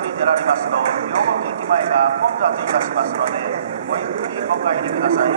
に出られますと両国駅前が混雑いたしますのでごゆっくりお帰りください。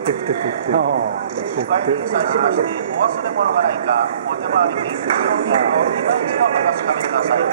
テクテクテク。お帰りに際しましてお忘れ物がないかお手回りに商品を今一度お確かめください。通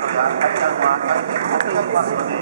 路や階段は大変混み合いますので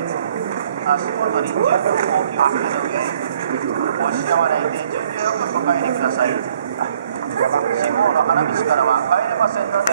足元に十分お気をつけの上押し合わないで順序よくお帰りください四方の花道からは帰れませんので